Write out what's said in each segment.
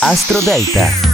Astro Delta.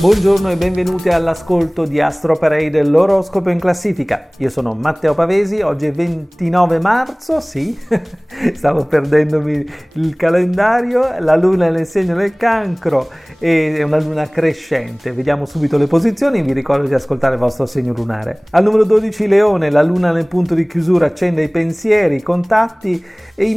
Buongiorno e benvenuti all'ascolto di Astro Parade, l'oroscopo in classifica. Io sono Matteo Pavesi, oggi è 29 marzo, sì, stavo perdendomi il calendario, la luna è nel segno del cancro e è una luna crescente. Vediamo subito le posizioni, vi ricordo di ascoltare il vostro segno lunare. Al numero 12 Leone, la luna nel punto di chiusura accende i pensieri, i contatti e i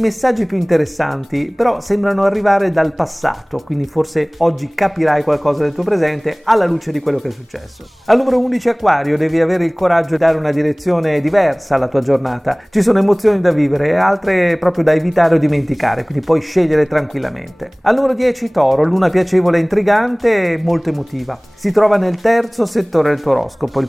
messaggi più interessanti, però sembrano arrivare dal passato, quindi forse oggi capirai qualcosa del tuo presente alla luce di quello che è successo. Al numero 11 Aquario devi avere il coraggio di dare una direzione diversa alla tua giornata. Ci sono emozioni da vivere e altre proprio da evitare o dimenticare, quindi puoi scegliere tranquillamente. Al numero 10 Toro, luna piacevole intrigante e molto emotiva. Si trova nel terzo settore del tuo oroscopo, il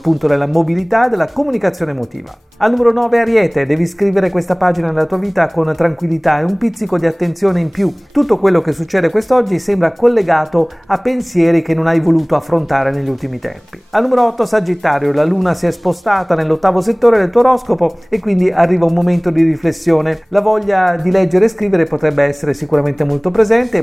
punto della mobilità e della comunicazione emotiva. Al numero 9 Ariete, devi scrivere questa pagina nella tua vita con tranquillità e un pizzico di attenzione in più. Tutto quello che succede quest'oggi sembra collegato a pensieri che non hai voluto affrontare negli ultimi tempi. Al numero 8 Sagittario, la luna si è spostata nell'ottavo settore del tuo oroscopo e quindi arriva un momento di riflessione. La voglia di leggere e scrivere potrebbe essere sicuramente molto presente e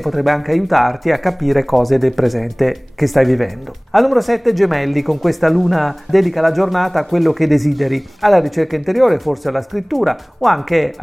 potrebbe anche aiutarti a capire cose del presente che stai vivendo. Al numero 7 Gemelli, con questa luna dedica la giornata a quello che desideri, alla ricerca interiore, forse alla scrittura o anche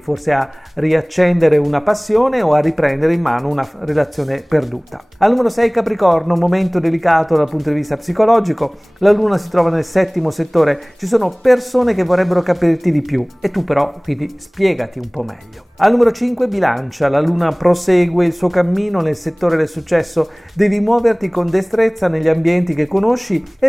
forse a riaccendere una passione o a riprendere in mano una relazione perduta. Al numero 6 Capricorno, momento delicato dal punto di vista psicologico, la luna si trova nel settimo settore, ci sono persone che vorrebbero capirti di più e tu però quindi spiegati un po' meglio. Al numero 5 Bilancia, la luna prosegue il suo cammino nel settore del successo, devi muoverti con destrezza negli ambienti che conosci e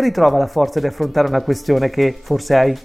ritrova la forza di affrontare una questione che forse hai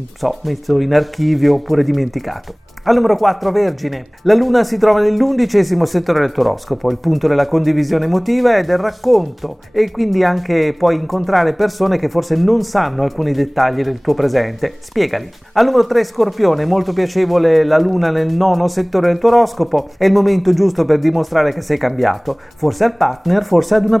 so, messo in archivio oppure dimenticato. Al numero 4 Vergine. La luna si trova nell'undicesimo settore del tuo oroscopo, il punto della condivisione emotiva e del racconto e quindi anche puoi incontrare persone che forse non sanno alcuni dettagli del tuo presente. Spiegali. Al numero 3 Scorpione, molto piacevole la luna nel nono settore del tuo oroscopo, è il momento giusto per dimostrare che sei cambiato, forse al partner, forse ad una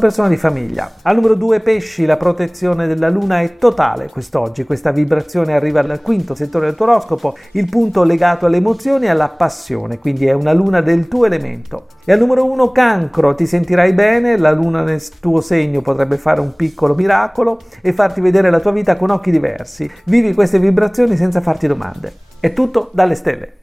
persona di famiglia. Al numero 2 Pesci, la protezione della luna è totale quest'oggi, questa vibrazione arriva dal quinto settore del tuo oroscopo, il punto legato alle emozioni e alla passione, quindi è una luna del tuo elemento. E al numero uno cancro, ti sentirai bene, la luna nel tuo segno potrebbe fare un piccolo miracolo e farti vedere la tua vita con occhi diversi. Vivi queste vibrazioni senza farti domande. È tutto dalle stelle.